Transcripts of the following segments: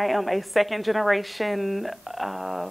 I am a second generation uh,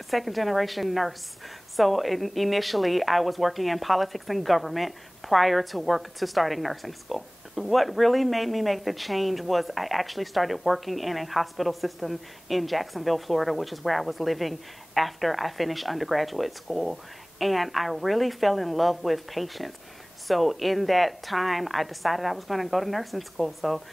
second generation nurse. So in, initially, I was working in politics and government prior to work to starting nursing school. What really made me make the change was I actually started working in a hospital system in Jacksonville, Florida, which is where I was living after I finished undergraduate school. And I really fell in love with patients. So in that time, I decided I was going to go to nursing school. So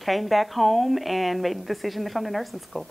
came back home and made the decision to come to nursing school.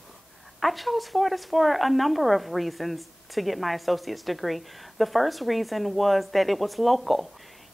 I chose Fortis for a number of reasons to get my associate's degree. The first reason was that it was local.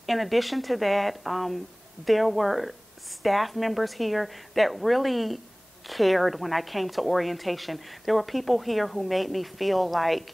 In addition to that, um, there were staff members here that really cared when I came to orientation. There were people here who made me feel like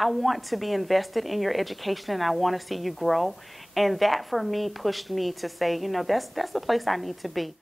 I want to be invested in your education and I want to see you grow. And that for me pushed me to say, you know, that's that's the place I need to be.